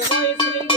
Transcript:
সময় শ্রী